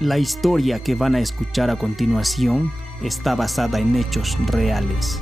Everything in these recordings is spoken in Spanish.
La historia que van a escuchar a continuación está basada en hechos reales.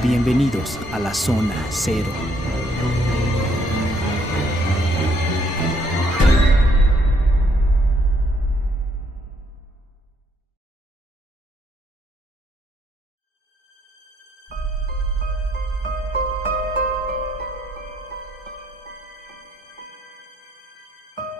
Bienvenidos a la zona cero.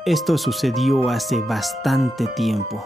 Esto sucedió hace bastante tiempo.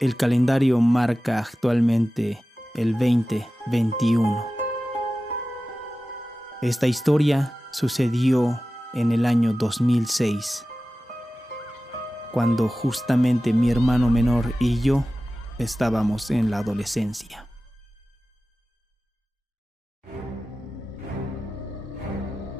El calendario marca actualmente el 2021. Esta historia sucedió en el año 2006, cuando justamente mi hermano menor y yo estábamos en la adolescencia.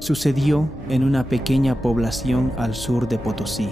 Sucedió en una pequeña población al sur de Potosí,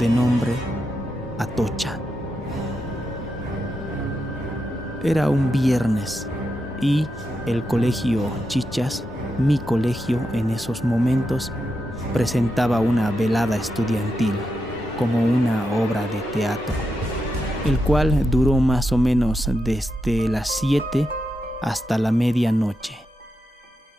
de nombre Atocha. Era un viernes y el colegio Chichas, mi colegio en esos momentos, presentaba una velada estudiantil como una obra de teatro, el cual duró más o menos desde las 7 hasta la medianoche.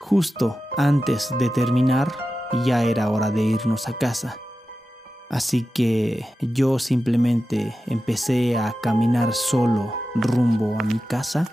Justo antes de terminar, ya era hora de irnos a casa. Así que yo simplemente empecé a caminar solo rumbo a mi casa.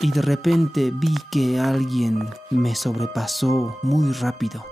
Y de repente vi que alguien me sobrepasó muy rápido.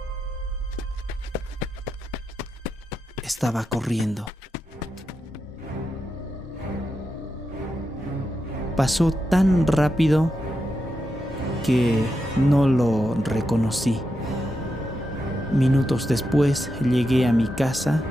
Estaba corriendo. Pasó tan rápido que no lo reconocí. Minutos después llegué a mi casa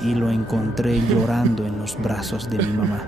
y lo encontré llorando en los brazos de mi mamá.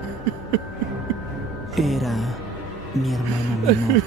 Era mi hermano menor.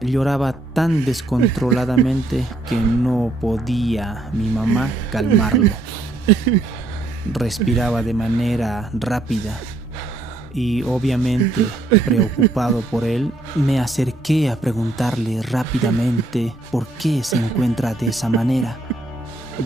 Lloraba tan descontroladamente que no podía mi mamá calmarlo. Respiraba de manera rápida y obviamente preocupado por él, me acerqué a preguntarle rápidamente por qué se encuentra de esa manera.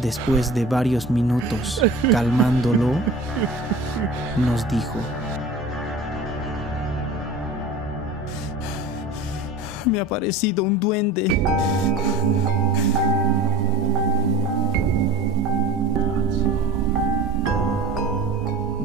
Después de varios minutos calmándolo, nos dijo, me ha parecido un duende.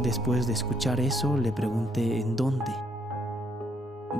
Después de escuchar eso, le pregunté en dónde.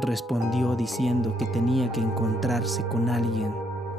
Respondió diciendo que tenía que encontrarse con alguien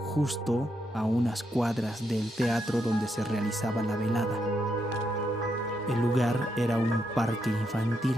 justo a unas cuadras del teatro donde se realizaba la velada. El lugar era un parque infantil.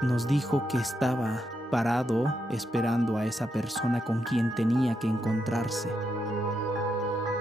Nos dijo que estaba parado esperando a esa persona con quien tenía que encontrarse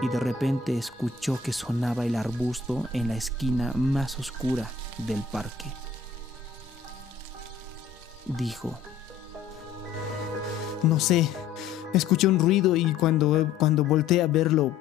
y de repente escuchó que sonaba el arbusto en la esquina más oscura del parque. Dijo, no sé, escuché un ruido y cuando, cuando volteé a verlo,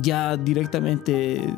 ya directamente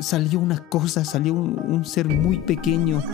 salió una cosa, salió un, un ser muy pequeño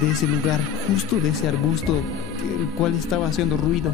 de ese lugar, justo de ese arbusto, el cual estaba haciendo ruido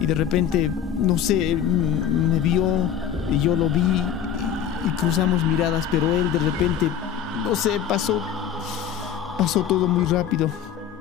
y de repente, no sé, me vio y yo lo vi y cruzamos miradas, pero él de repente, no sé, pasó, pasó todo muy rápido,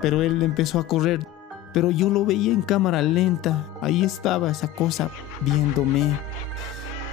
pero él empezó a correr, pero yo lo veía en cámara lenta, ahí estaba esa cosa viéndome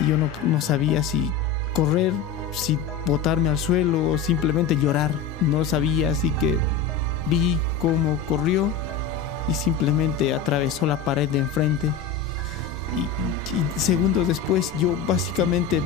y yo no, no sabía si correr, si botarme al suelo o simplemente llorar, no sabía, así que vi cómo corrió y simplemente atravesó la pared de enfrente. Y, segundos después yo básicamente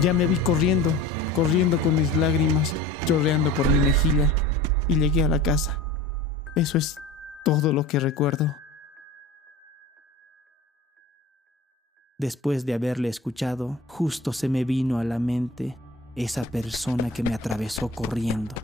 ya me vi corriendo, corriendo con mis lágrimas chorreando por mi mejilla y llegué a la casa. Eso es todo lo que recuerdo. Después de haberle escuchado, justo se me vino a la mente esa persona que me atravesó corriendo.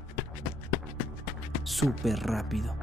Súper rápido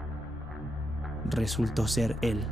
resultó ser él.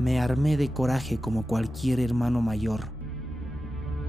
Me armé de coraje como cualquier hermano mayor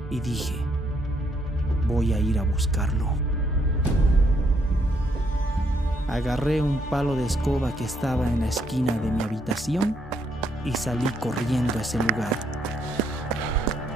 y dije, voy a ir a buscarlo. Agarré un palo de escoba que estaba en la esquina de mi habitación y salí corriendo a ese lugar.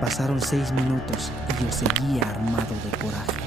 Pasaron seis minutos y yo seguía armado de coraje.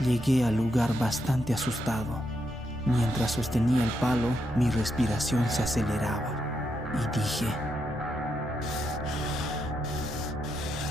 Llegué al lugar bastante asustado. Mientras sostenía el palo, mi respiración se aceleraba y dije,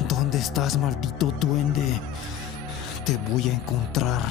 ¿Dónde estás, maldito duende? Te voy a encontrar.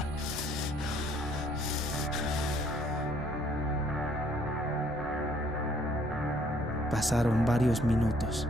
Pasaron varios minutos.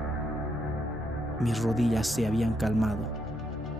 Mis rodillas se habían calmado.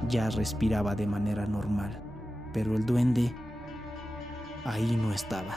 Ya respiraba de manera normal. Pero el duende ahí no estaba.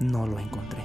No lo encontré.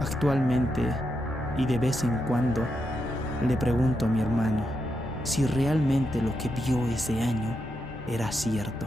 Actualmente y de vez en cuando le pregunto a mi hermano si realmente lo que vio ese año era cierto.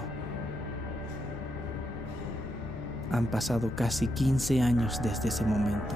Han pasado casi 15 años desde ese momento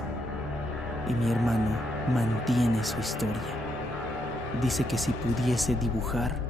y mi hermano mantiene su historia. Dice que si pudiese dibujar,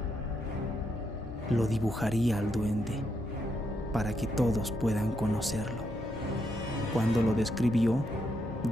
lo dibujaría al duende para que todos puedan conocerlo. Cuando lo describió,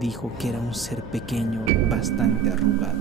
dijo que era un ser pequeño bastante arrugado,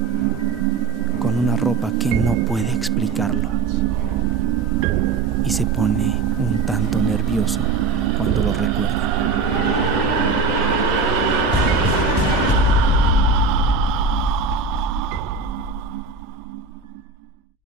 con una ropa que no puede explicarlo. Y se pone un tanto nervioso cuando lo recuerda.